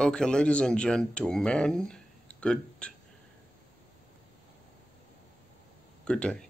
Okay, ladies and gentlemen, good good day.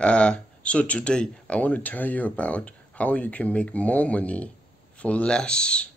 Uh, so today I want to tell you about how you can make more money for less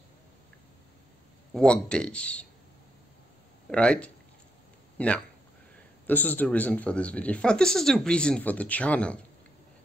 work days. Right? Now, this is the reason for this video. In fact, this is the reason for the channel,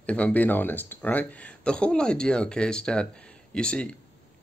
if I'm being honest, right? The whole idea, okay, is that you see,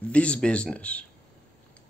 this business,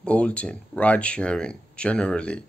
bolting, ride sharing, generally,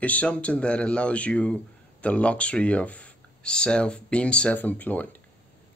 is something that allows you the luxury of self being self-employed.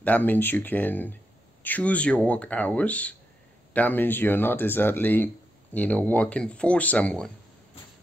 That means you can choose your work hours. That means you're not exactly, you know, working for someone.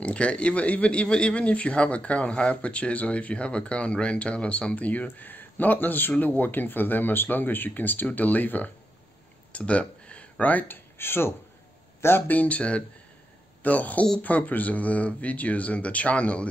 Okay, even even even even if you have a car on hire purchase or if you have a car on rental or something, you're not necessarily working for them as long as you can still deliver to them, right? So, that being said, the whole purpose of the videos and the channel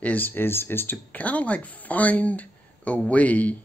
is is is to kind of like find a way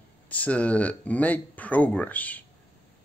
to make progress,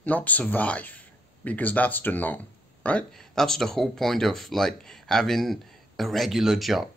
not survive, because that's the norm, right? That's the whole point of like having a regular job.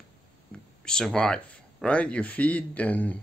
Survive, right? You feed and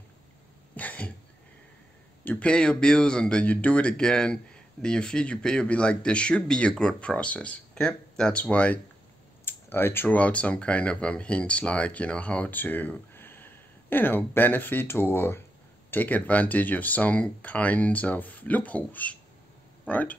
you pay your bills and then you do it again. Then you feed, you pay, you'll be like, there should be a growth process. Okay? That's why I throw out some kind of um, hints like, you know, how to, you know, benefit or take advantage of some kinds of loopholes, right?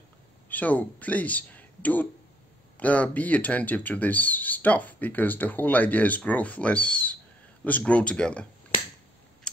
So please do uh, be attentive to this stuff because the whole idea is growth. Let's let's grow together.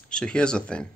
So here's the thing.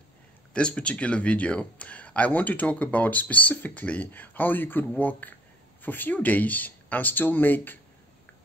This particular video, I want to talk about specifically how you could work for a few days and still make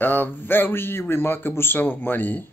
a very remarkable sum of money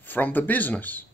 from the business.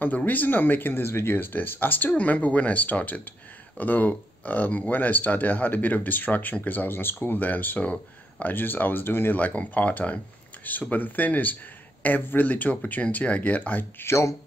And the reason I'm making this video is this. I still remember when I started, although um, when I started, I had a bit of distraction because I was in school then. So I just, I was doing it like on part-time. So, but the thing is, every little opportunity I get, I jump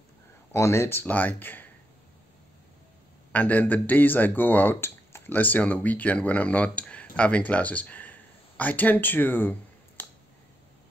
on it like, and then the days I go out, let's say on the weekend when I'm not having classes, I tend to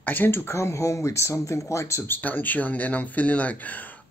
I tend to come home with something quite substantial and then I'm feeling like,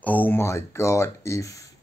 oh my god, if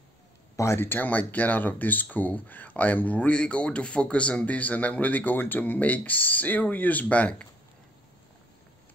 by the time I get out of this school, I am really going to focus on this and I'm really going to make serious bank.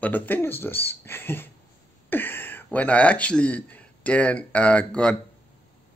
But the thing is this, when I actually then uh, got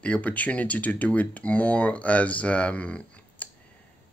the opportunity to do it more as um,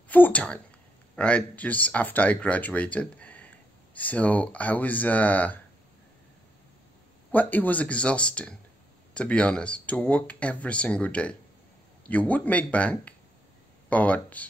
full time, right? Just after I graduated. So I was, uh, well, it was exhausting, to be honest, to work every single day. You would make bank, but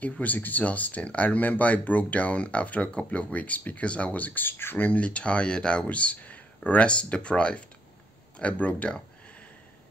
it was exhausting. I remember I broke down after a couple of weeks because I was extremely tired. I was rest deprived. I broke down.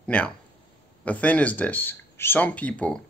Now, the thing is this some people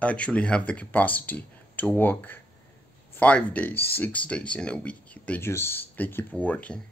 actually have the capacity to work five days, six days in a week. They just they keep working.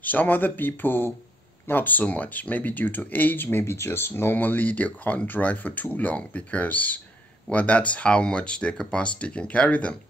Some other people, not so much. Maybe due to age, maybe just normally they can't drive for too long because, well, that's how much their capacity can carry them.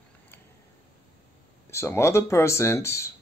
Some other persons,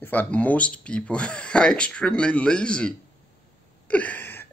in fact, most people are extremely lazy.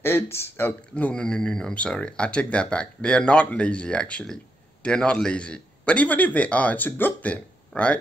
It's uh, no, no, no, no, no. I'm sorry. I take that back. They are not lazy, actually. They're not lazy. But even if they are, it's a good thing, right?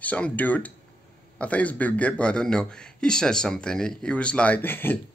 Some dude, I think it's Bill Gates, but I don't know. He said something. He, he was like,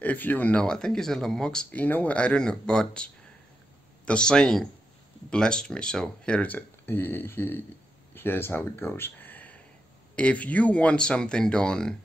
if you know, I think he's a Musk. You know what? I don't know. But the saying blessed me. So here is it. He, he, here's how it goes. If you want something done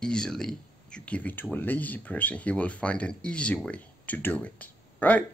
easily, you give it to a lazy person, he will find an easy way to do it. Right?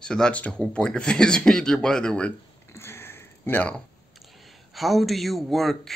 So that's the whole point of this video, by the way. Now, how do you work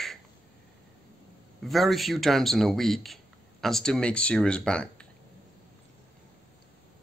very few times in a week and still make serious bank?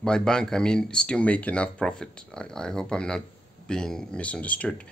By bank, I mean still make enough profit. I, I hope I'm not being misunderstood.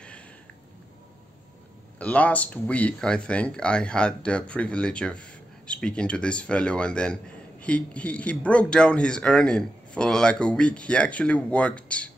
Last week, I think, I had the privilege of speaking to this fellow and then he, he, he broke down his earning for like a week. He actually worked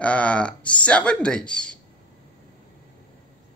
uh, seven days.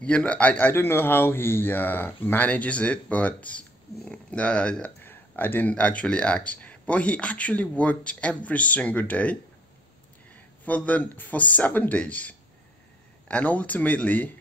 You know, I, I don't know how he uh, manages it, but uh, I didn't actually ask. But he actually worked every single day for the for seven days, and ultimately,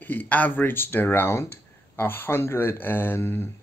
he averaged around a hundred and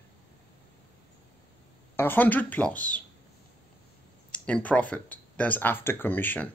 a hundred plus in profit. That's after commission,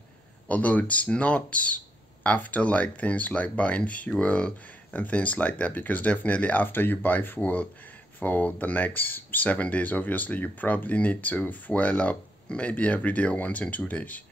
although it's not after like things like buying fuel and things like that because definitely after you buy fuel for the next seven days obviously you probably need to fuel up maybe every day or once in two days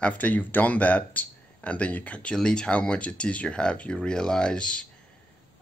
after you've done that and then you calculate how much it is you have you realize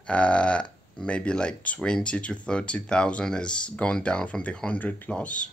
uh, maybe like 20 to 30,000 has gone down from the 100 plus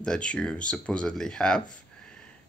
that you supposedly have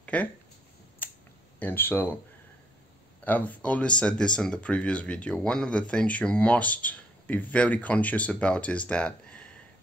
okay and so I've always said this in the previous video. One of the things you must be very conscious about is that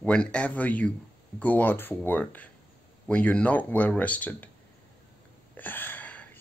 whenever you go out for work, when you're not well rested,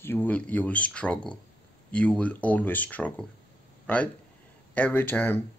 you will you will struggle. You will always struggle, right? Every time,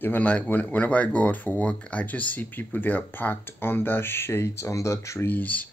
even I when, whenever I go out for work, I just see people they are parked under shades, under trees,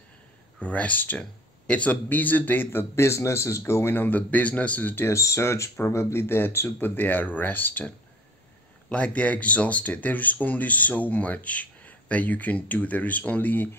resting it's a busy day. The business is going on. The business is there. Surge probably there too, but they are rested. Like they're exhausted. There is only so much that you can do. There is only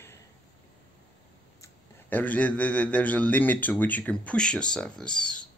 there's a limit to which you can push yourself. Is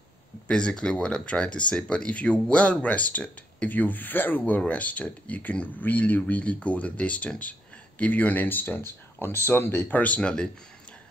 basically what I'm trying to say. But if you're well rested, if you're very well rested, you can really, really go the distance. Give you an instance. On Sunday, personally,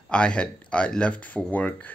I had I left for work.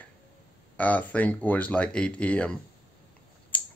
I think it was like 8 a.m.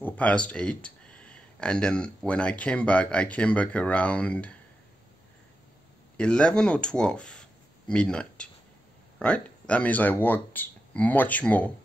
or past 8 and then when I came back I came back around 11 or 12 midnight right that means I worked much more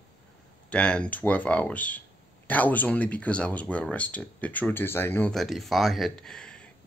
than 12 hours that was only because I was well rested the truth is I know that if I had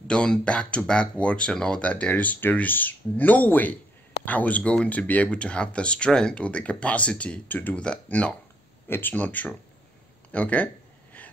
done back to back works and all that there is there is no way I was going to be able to have the strength or the capacity to do that. No, it's not true. Okay?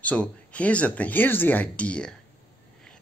So here's the thing here's the idea.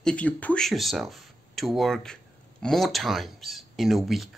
If you push yourself to work more times in a week,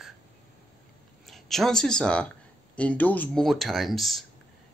chances are in those more times,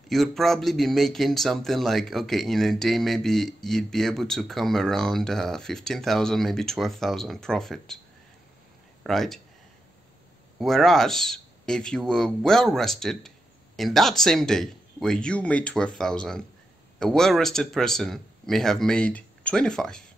you would probably be making something like okay in a day maybe you'd be able to come around uh, 15000 maybe 12000 profit right Whereas if you were well rested in that same day where you made 12,000, a well rested person may have made 25.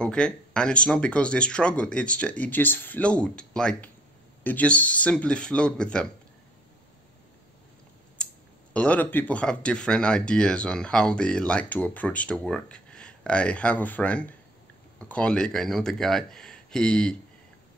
Okay? And it's not because they struggled, it's just, it just flowed like it just simply flowed with them. A lot of people have different ideas on how they like to approach the work. I have a friend, a colleague, I know the guy. He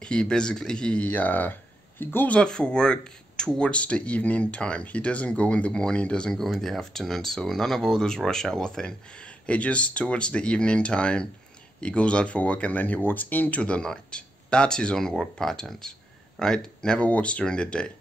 he basically he uh, he goes out for work towards the evening time. He doesn't go in the morning, doesn't go in the afternoon. So none of all those rush hour thing. He just towards the evening time, he goes out for work and then he works into the night. That's his own work patterns, right? Never works during the day.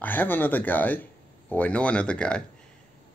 I have another guy, or I know another guy.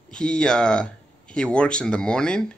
He uh, he works in the morning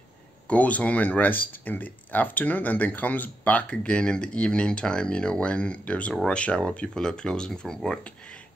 goes home and rests in the afternoon and then comes back again in the evening time you know when there's a rush hour people are closing from work.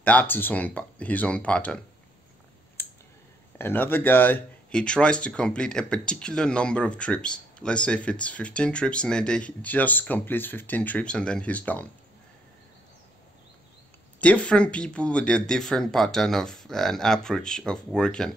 That's his own his own pattern. Another guy he tries to complete a particular number of trips. Let's say if it's 15 trips in a day he just completes 15 trips and then he's done different people with their different pattern of an approach of working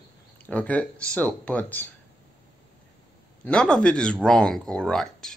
okay so but None of it is wrong or right.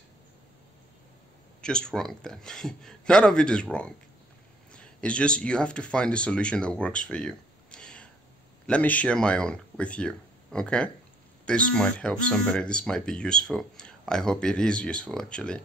Just wrong then. None of it is wrong. It's just you have to find a solution that works for you. Let me share my own with you, okay? This mm, might help mm. somebody, this might be useful. I hope it is useful actually.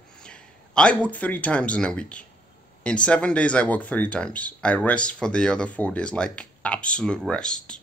I work three times in a week. In seven days, I work three times. I rest for the other four days, like absolute rest.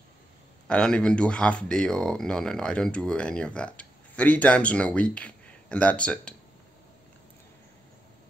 I don't even do half day or no, no, no. I don't do any of that three times in a week, and that's it.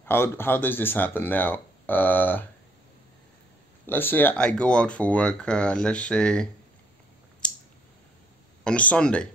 How, how does this happen now? Uh, let's say I go out for work, uh, let's say on Sunday,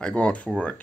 I go out for work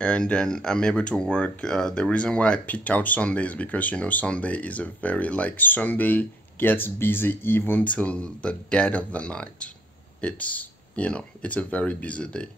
and then I'm able to work. Uh, the reason why I picked out Sunday is because you know Sunday is a very like Sunday gets busy even till the dead of the night. It's you know it's a very busy day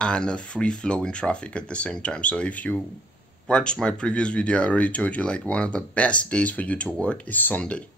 and a free flowing traffic at the same time. So if you watched my previous video, I already told you like one of the best days for you to work is Sunday.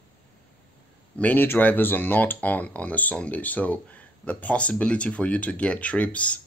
Many drivers are not on on a Sunday, so the possibility for you to get trips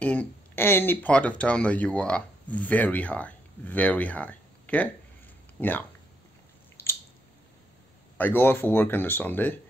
in any part of town that you are very high very high okay? Now i go out for work on a sunday.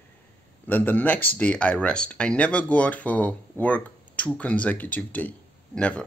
Then the next day i rest. I never go out for work two consecutive day never.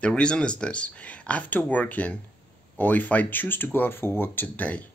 The reason is this. After working or if i choose to go out for work today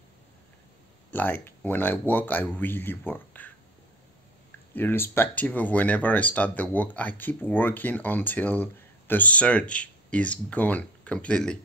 like when i work i really work irrespective of whenever I start the work, I keep working until the search is gone completely.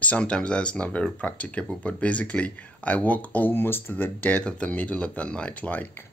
Sometimes that's not very practicable, but basically, I work almost to the dead of the middle of the night, like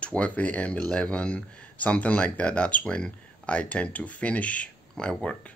12 a.m., 11, something like that. That's when I tend to finish my work.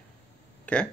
Okay?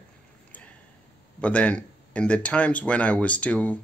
But then, in the times when I was still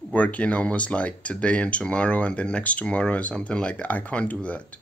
working almost like today and tomorrow and the next tomorrow or something like that. I can't do that.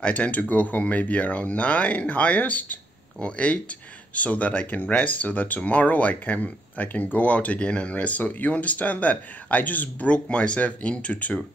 I tend to go home maybe around 9 highest or 8 so that I can rest so that tomorrow I can I can go out again and rest. So you understand that I just broke myself into two.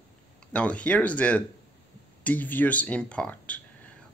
Now here is the devious impact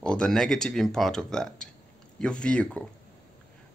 or the negative impact of that. Your vehicle.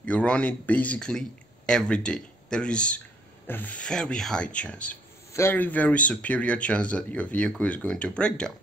You run it basically every day. There is a very high chance, very, very superior chance that your vehicle is going to break down.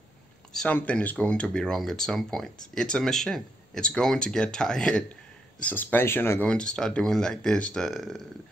Something is going to be wrong at some point. It's a machine. It's going to get tired. The suspension are going to start doing like this. The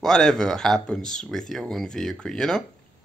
whatever happens with your own vehicle, you know?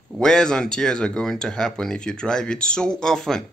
Wears and tears are going to happen if you drive it so often.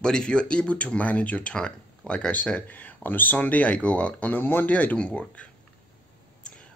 But if you're able to manage your time, like I said, on a Sunday I go out, on a Monday I don't work.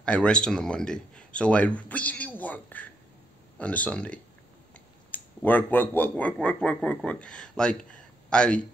I rest on the Monday. So I really work on a Sunday. Work, work, work, work, work, work, work, work. Like I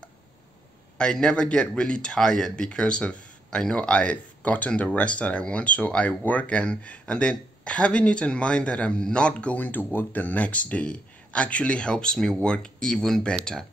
I never get really tired because of I know I've gotten the rest that I want. So I work and and then having it in mind that I'm not going to work the next day actually helps me work even better.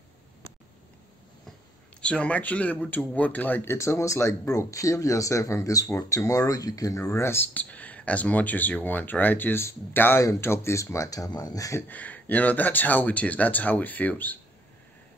So I'm actually able to work like it's almost like bro, kill yourself on this work. Tomorrow you can rest as much as you want, right? Just die on top this matter, man. you know, that's how it is. That's how it feels.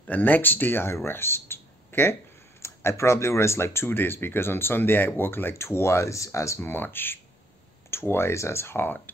The next day I rest. Okay? I probably rest like two days because on Sunday I work like twice as much, twice as hard,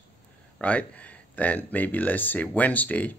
right? Then maybe let's say Wednesday,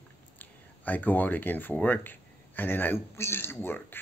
I go out again for work and then I really work,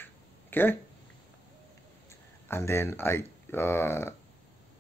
okay? And then I uh,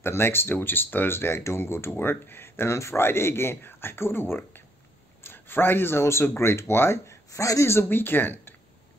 the next day, which is Thursday, I don't go to work. Then on Friday again, I go to work. Fridays are also great. Why? Friday is a weekend.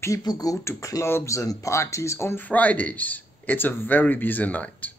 People go to clubs and parties on Fridays. It's a very busy night.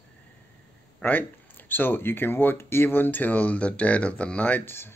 Right? So you can work even till the dead of the night,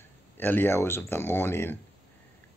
early hours of the morning.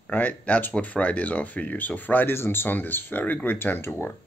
Right? That's what Fridays are for you. So Fridays and Sundays, very great time to work.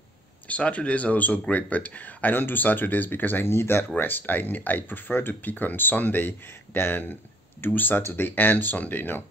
Saturdays are also great, but I don't do Saturdays because I need that rest. I, I prefer to pick on Sunday than do Saturday and Sunday. No,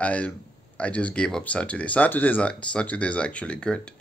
I I just gave up Saturday. Saturdays are Saturdays are actually good,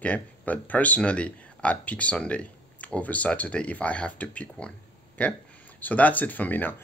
okay. But personally, I'd pick Sunday over Saturday if I have to pick one. Okay, so that's it for me now.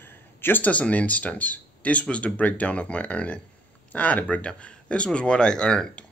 Just as an instance, this was the breakdown of my earning. Ah, the breakdown. This was what I earned.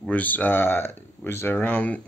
Was uh was around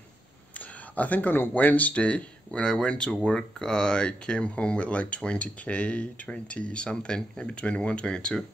I think on a Wednesday when I went to work, I came home with like 20k, 20 something, maybe 21, 22.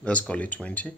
Let's call it 20.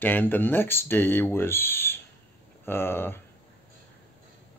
Then the next day was, uh,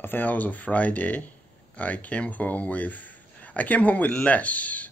I think that was a Friday. I came home with, I came home with less.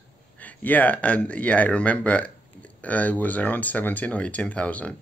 Yeah, and yeah, I remember uh, it was around 17 or 18,000.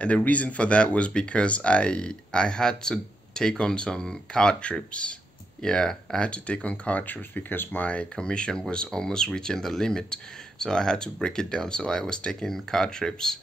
And the reason for that was because I I had to take on some car trips. Yeah, I had to take on car trips because my commission was almost reaching the limit. So I had to break it down. So I was taking car trips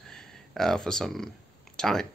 uh, for some time.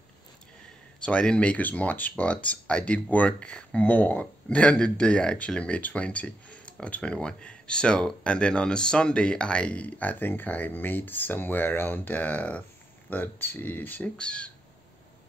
So I didn't make as much, but I did work more than the day I actually made 20 or 21. So, and then on a Sunday, I I think I made somewhere around uh, 36,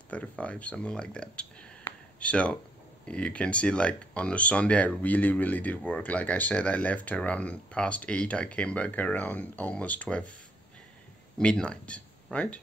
35, something like that. So you can see like on a Sunday, I really, really did work. Like I said, I left around past 8. I came back around almost 12 midnight, right?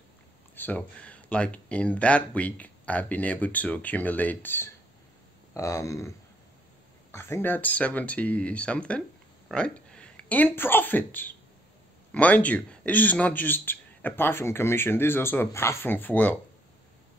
So like in that week, I've been able to accumulate, um, I think that's 70 something, right? In profit. Mind you, this is not just apart from commission, this is also apart from fuel.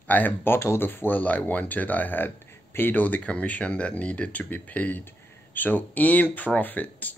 I have bought all the fuel I wanted. I had paid all the commission that needed to be paid. So in profit,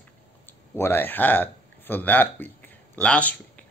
what I had for that week, last week,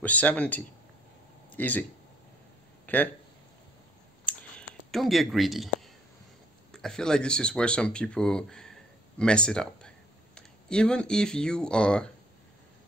was 70. Easy. Okay? Don't get greedy. I feel like this is where some people mess it up. Even if you are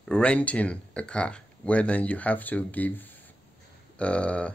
renting a car, where then you have to give uh,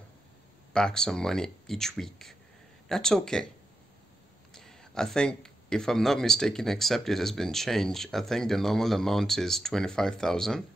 back some money each week, that's okay. I think, if I'm not mistaken, except it has been changed, I think the normal amount is 25,000.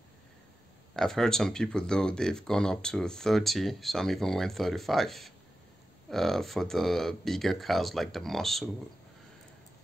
I've heard some people, though, they've gone up to 30, some even went 35 uh, for the bigger cars like the Muscle,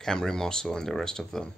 Camry Muscle, and the rest of them.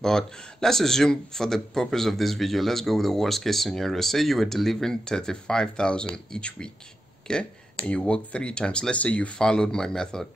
But let's assume for the purpose of this video, let's go with the worst case scenario. Say you were delivering 35,000 each week, okay? And you work three times. Let's say you followed my method.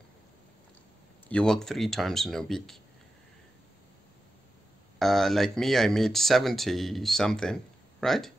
You work three times in a week. Uh, like me, I made 70 something, right?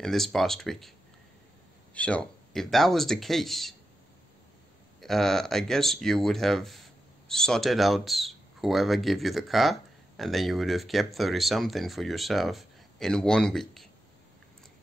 In this past week. So if that was the case, uh, I guess you would have sorted out whoever gave you the car and then you would have kept 30 something for yourself in one week.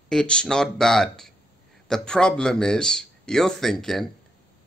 It's not bad. The problem is you're thinking,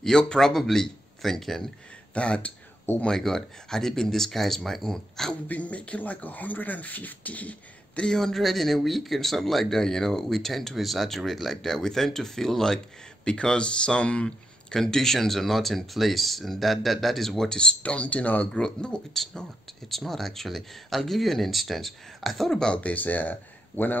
you're probably thinking that, oh my God, had it been this guy's my own, I would be making like 150, 300 in a week and something like that. You know, we tend to exaggerate like that. We tend to feel like because some conditions are not in place and that, that that is what is stunting our growth no it's not it's not actually i'll give you an instance i thought about this uh, when i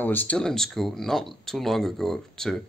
was still in school not too long ago to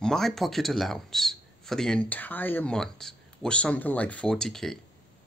my pocket allowance for the entire month was something like 40k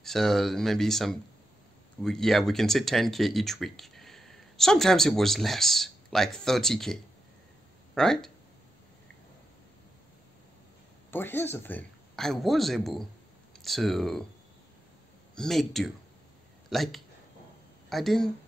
so maybe some yeah we can say 10k each week. Sometimes it was less like 30k right? But here's the thing. I was able to make do. Like, I didn't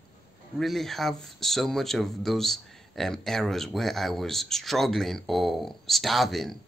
really have so much of those um, errors where I was struggling or starving.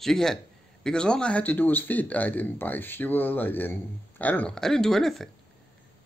Do You get? Because all I had to do was feed. I didn't buy fuel. I didn't, I don't know. I didn't do anything.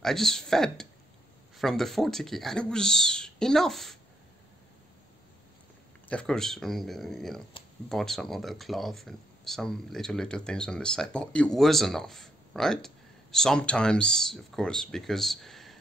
I just fed from the 40k and it was enough. Of course, um, you know, bought some other cloth and some little little things on the side but it was enough right sometimes of course because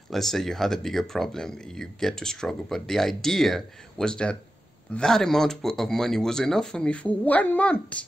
let's say you had a bigger problem you get to struggle. But the idea was that that amount of money was enough for me for one month.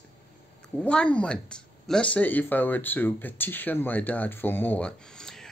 One month. Let's say if i were to petition my dad for more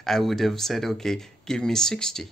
i would have said okay give me 60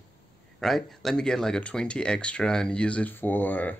right? Let me get like a 20 extra and use it for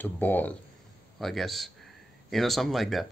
to ball I guess, you know, something like that.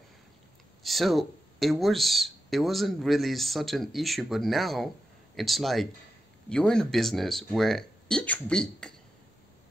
So it was it wasn't really such an issue, but now it's like you're in a business where each week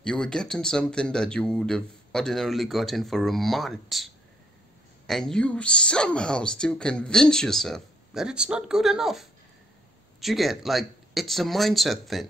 you were getting something that you would have ordinarily gotten for a month, and you somehow still convince yourself that it's not good enough. Do you get like it's a mindset thing.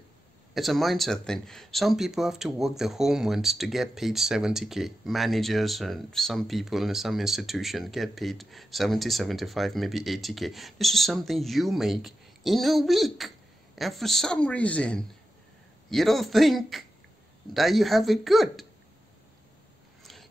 It's a mindset thing. Some people have to work the whole month to get paid 70k. Managers and some people in some institution get paid 70, 75, maybe 80k. This is something you make in a week. And for some reason, you don't think that you have it good.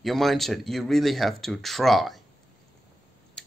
Your mindset, you really have to try,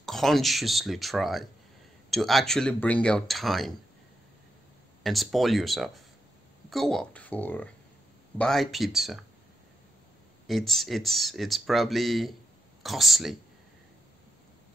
consciously try to actually bring out time and spoil yourself go out for buy pizza. It's it's it's probably costly,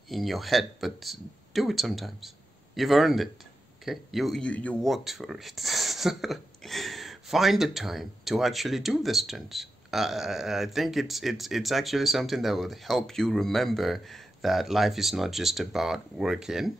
in your head, but do it sometimes. You've earned it. Okay, you you you worked for it. Find the time to actually do this things. Uh, I think it's it's it's actually something that will help you remember that life is not just about working.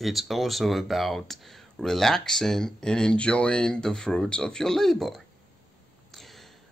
It's also about relaxing and enjoying the fruits of your labor.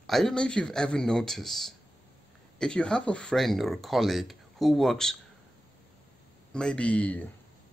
I don't know if you've ever noticed if you have a friend or a colleague who works maybe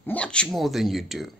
much more than you do,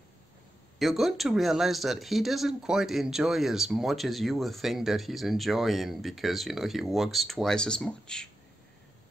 you're going to realize that he doesn't quite enjoy as much as you would think that he's enjoying because, you know, he works twice as much.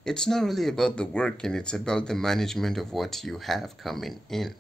It's not really about the work and it's about the management of what you have coming in.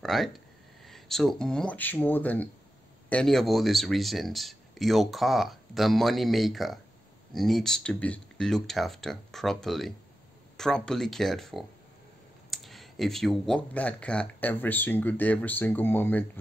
Right? So, much more than any of all these reasons, your car, the money maker, needs to be looked after properly, properly cared for. If you walk that car every single day, every single moment,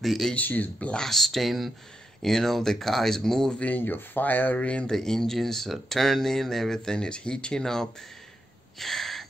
the AC is blasting, you know, the car is moving, you're firing, the engines are turning, everything is heating up.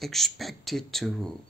Expect it to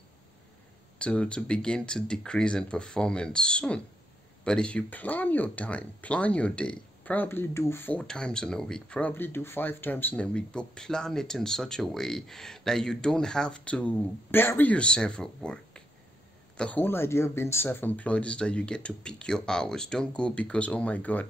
to, to begin to decrease in performance soon. But if you plan your time, plan your day, probably do four times in a week, probably do five times in a week, but plan it in such a way that you don't have to bury yourself at work. The whole idea of being self employed is that you get to pick your hours. Don't go because, oh my God,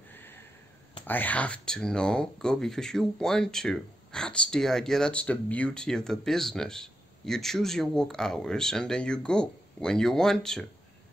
I have to know. Go because you want to. That's the idea. That's the beauty of the business. You choose your work hours and then you go when you want to.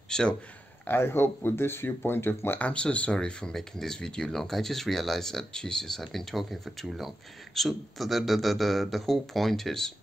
So I hope with this viewpoint of my, I'm so sorry for making this video long. I just realized that, Jesus, I've been talking for too long. So the, the, the, the, the whole point is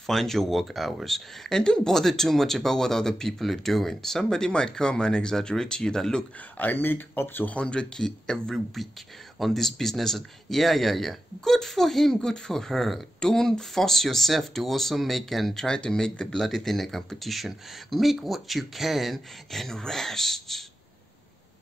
find your work hours. And don't bother too much about what other people are doing. Somebody might come and exaggerate to you that look i make up to 100k every week on this business. Yeah yeah yeah. Good for him good for her. Don't force yourself to also make and try to make the bloody thing a competition. Make what you can and rest.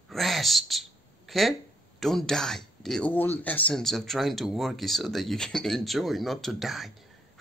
Rest okay? Don't die. The whole essence of trying to work is so that you can enjoy not to die.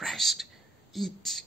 Rest eat,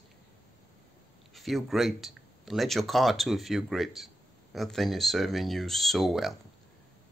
feel great. Let your car too feel great. That thing is serving you so well.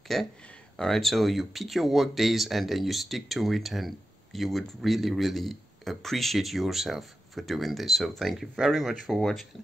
Okay? All right, so you pick your work days and then you stick to it, and you would really, really appreciate yourself for doing this. So, thank you very much for watching.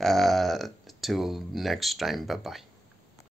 Uh, till next time, bye bye.